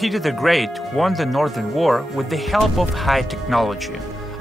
Peter the Great won the Northern War with the help of high technology.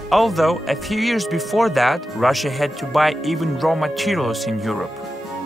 Although a few years before that, Russia had to buy even raw materials in Europe.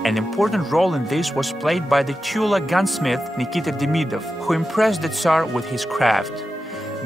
An important role in this was played by the Tula gunsmith Nikita Demidov, who impressed the Tsar with his craft.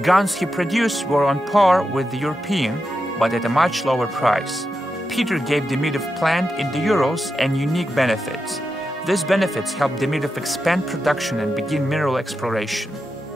Guns he produced were on par with the European, but at a much lower price. Peter gave Demidov plant in the Urals and unique benefits. These benefits helped Demidov expand production and begin mineral exploration.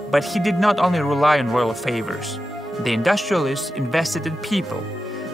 But he did not only rely on royal favors. The industrialists invested in people.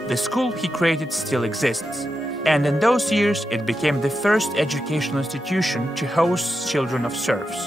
The school he created still exists. And in those years, it became the first educational institution to host children of serfs.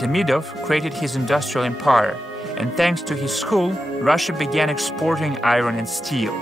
Demidov created his industrial empire, and thanks to his school, Russia began exporting iron and steel.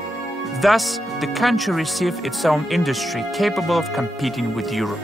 Thus, the country received its own industry capable of competing with Europe.